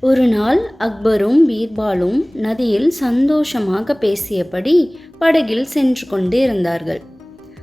ஒரு நாள் அக்பரும் பீர்பாலும் நதியில் சந்தோஷமாக பேசியபடி படகில் சென்று கொண்டு இருந்தார்கள்.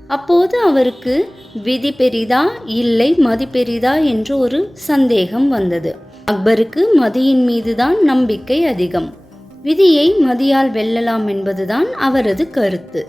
அப்போது அவருக்கு விதி பெரிதா இல்லை மதி பெரிதா என்று ஒரு சந்தேகம் வந்தது. அக்பருக்கு மதியின் மீதுதான் நம்பிக்கை அதிகம். விதியை மதியால் வெல்லலாம் என்பதுதான் அவரது கருத்து.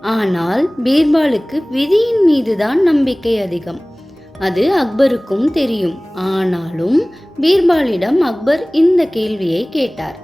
ஆனால் பீர்பாலுக்கு விதியின் மீதுதான் நம்பிக்கை அதிகம். அது அக்பருக்கும் தெரியும். ஆனாலும் பீர்பாலிடம் அக்பர் இந்த கேள்வியை கேட்டார்.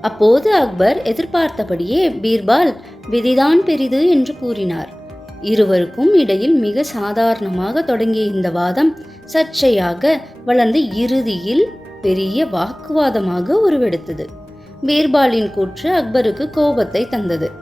அப்போது அக்பர் எதிர்பார்த்தபடியே பீர்பால் விதிதான் பெரிது என்று கூறினார். இருவருக்கும் இடையில் மிக சாதாரணமாக தொடங்கிய இந்த வாதம் சர்ச்சையாக வளர்ந்து இறுதியில் பெரிய வாக்குவாதமாக உருவெடுத்தது. பீர்பாலின் கூற்று அக்பருக்கு கோபத்தை தந்தது.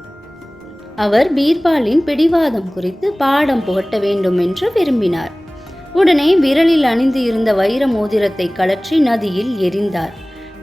அவர் பீர்பாலின் பிடிவாதம் குறித்து பாடம் புகட்ட வேண்டும் என்று விரும்பினார். உடனே விரலில் அணிந்து இருந்த வைர மோதிரத்தை கழற்றி நதியில் எரிந்தார்.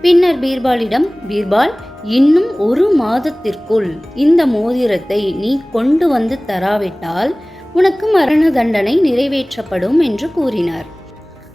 பின்னர் பீர்பாலிடம் பீர்பால் இன்னும் ஒரு மாதத்திற்குள் இந்த மோதிரத்தை நீ கொண்டு வந்து தராவிட்டால் உனக்கு மரண தண்டனை நிறைவேற்றப்படும் என்று கூறினார்.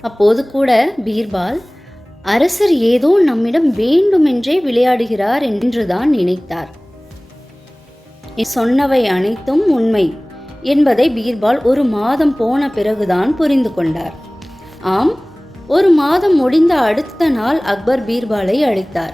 அப்போது கூட பீர்பால் அரசர் ஏதோ நம்மிடம் வேண்டுமென்றே விளையாடுகிறார் என்றுதான் நினைத்தார். சொன்னவை அனைத்தும் உண்மை என்பதை பீர்பால் ஒரு மாதம் போன பிறகுதான் புரிந்து கொண்டார். ஆம் ஒரு மாதம் முடிந்த அடுத்த நாள் அக்பர் பீர்பாலை அழைத்தார்.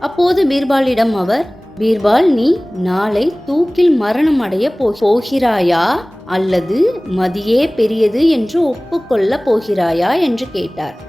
அப்போது பீர்பாலிடம் அவர் பீர்பால் நீ நாளை தூக்கில் மரணம் அடைய போகிறாயா? அல்லது மதியே பெரியது என்று ஒப்புக்கொள்ளப் போகிறாயா? என்று கேட்டார்.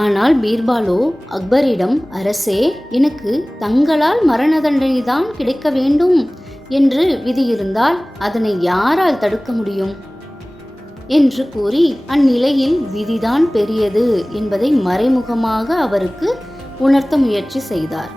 ஆனால் பீர்பாலோ அக்பரிடம் அரசே எனக்கு தங்களால் மரண தண்டனை தான் கிடைக்க வேண்டும் என்று விதி இருந்தால் அதனை யாரால் தடுக்க முடியும்? என்று கூறி அந்நிலையில் விதிதான் பெரியது என்பதை மறைமுகமாக அவருக்கு உணர்த்த முயற்சி செய்தார்.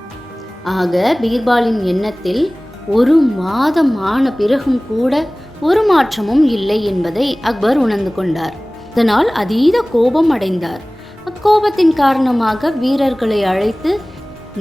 ஆக பீர்பாலின் எண்ணத்தில் ஒரு மாதம் ஆன பிறகும் கூட ஒரு மாற்றமும் இல்லை என்பதை அக்பர் உணர்ந்து கொண்டார். இதனால் அதீத கோபம் அடைந்தார். அக்கோபத்தின் காரணமாக வீரர்களை அழைத்து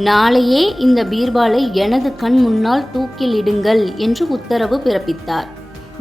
நாளையே இந்த பீர்பாலை எனது கண் முன்னால் தூக்கில் இடுங்கள் என்று உத்தரவு பிறப்பித்தார்.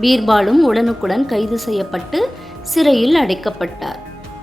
பீர்பாலும் உடனுக்குடன் கைது செய்யப்பட்டு சிறையில் அடைக்கப்பட்டார்.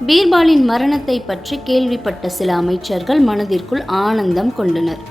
பீர்பாலின் மரணத்தை பற்றி கேள்விப்பட்ட சில அமைச்சர்கள் மனதிற்குள் ஆனந்தம் கொண்டனர்.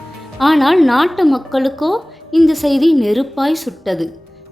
ஆனால் நாட்டு மக்களுக்கோ இந்த செய்தி நெருப்பாய் சுட்டது.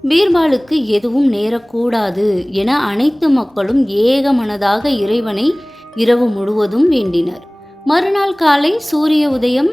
பீர்பாலுக்கு எதுவும் நேரக்கூடாது என அனைத்து மக்களும் ஏகமனதாக இறைவனை இரவு முழுவதும் வேண்டினர். மறுநாள் காலை சூரிய உதயம்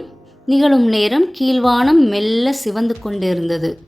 நிகழும் நேரம் கீழ்வானம் மெல்ல சிவந்து கொண்டிருந்தது.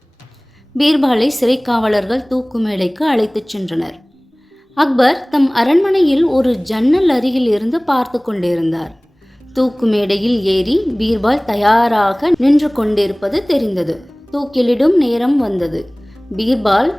பீர்பாலை சிறைக்காவலர்கள் தூக்கு மேடைக்கு அழைத்துச் சென்றனர். அக்பர் தம் அரண்மனையில் ஒரு ஜன்னல் அருகில் இருந்து பார்த்து கொண்டிருந்தார். தூக்கு மேடையில் ஏறி பீர்பால் தயாராக நின்று கொண்டிருப்பது தெரிந்தது. தூக்கிலிடும் நேரம் வந்தது. பீர்பால்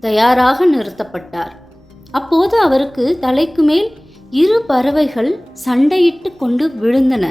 தயாராக நிறுத்தப்பட்டார். அப்போது அவருக்கு தலைக்கு மேல் இரு பறவைகள் சண்டையிட்டு கொண்டு விழுந்தன.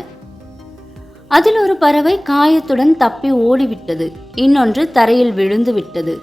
அதில் ஒரு பறவை காயத்துடன் தப்பி ஓடிவிட்டது. இன்னொன்று தரையில் விழுந்து விட்டது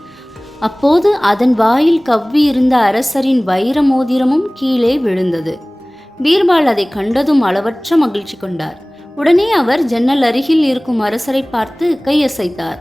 அப்போது அதன் வாயில் கவ்வி இருந்த அரசரின் வைர மோதிரமும் கீழே விழுந்தது. பீர்பால் அதை கண்டதும் அளவற்ற மகிழ்ச்சி கொண்டார். உடனே அவர் ஜன்னல் அருகில் இருக்கும் அரசரை பார்த்து கையசைத்தார்.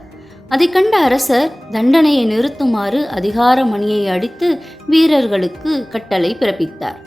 அதை கண்ட அரசர் தண்டனையை நிறுத்துமாறு அதிகார மணியை அடித்து வீரர்களுக்கு கட்டளை பிறப்பித்தார்.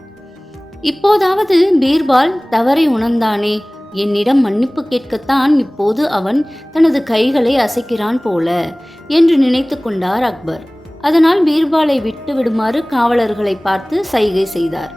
இப்போதாவது பீர்பால் தவறை உணர்ந்தானே? என்னிடம் மன்னிப்பு கேட்கத்தான் இப்போது அவன் தனது கைகளை அசைக்கிறான் போல என்று நினைத்து கொண்டார் அக்பர். அதனால் பீர்பாலை விட்டு விடுமாறு காவலர்களை பார்த்து சைகை செய்தார்.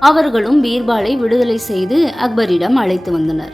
அவர்களும் பீர்பாலை விடுதலை செய்து அக்பரிடம் அழைத்து வந்தனர்.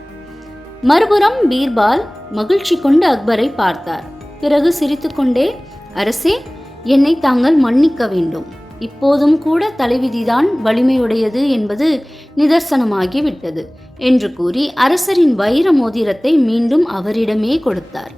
மறுபுறம் பீர்பால் மகிழ்ச்சி கொண்டு அக்பரை பார்த்தார். பிறகு சிரித்துக்கொண்டே அரசே என்னை தாங்கள் மன்னிக்க வேண்டும். இப்போதும் கூட தலைவிதிதான் வலிமையுடையது என்பது நிதர்சனமாகி விட்டது என்று கூறி அரசரின் வைர மோதிரத்தை மீண்டும் அவரிடமே கொடுத்தார்.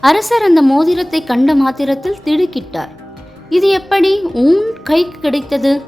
அரசர் அந்த மோதிரத்தை கண்ட மாத்திரத்தில் திடுக்கிட்டார். இது எப்படி உன் கைக்கு கிடைத்தது?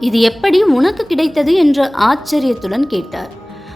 இது எப்படி உனக்கு கிடைத்தது? என்று ஆச்சரியத்துடன் கேட்டார்.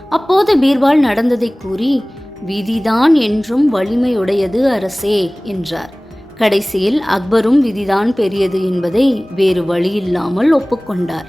அப்போது பீர்பால் நடந்ததை கூறி விதிதான் என்றும் வலிமையுடையது அரசே என்றார். கடைசியில் அக்பரும் விதிதான் பெரியது என்பதை வேறு வழியில்லாமல் ஒப்புக்கொண்டார்.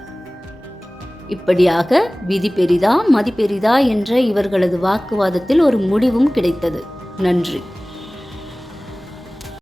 இப்படியாக விதி பெரிதா மதி பெரிதா என்ற இவர்களது வாக்குவாதத்தில் ஒரு முடிவும் கிடைத்தது. நன்றி.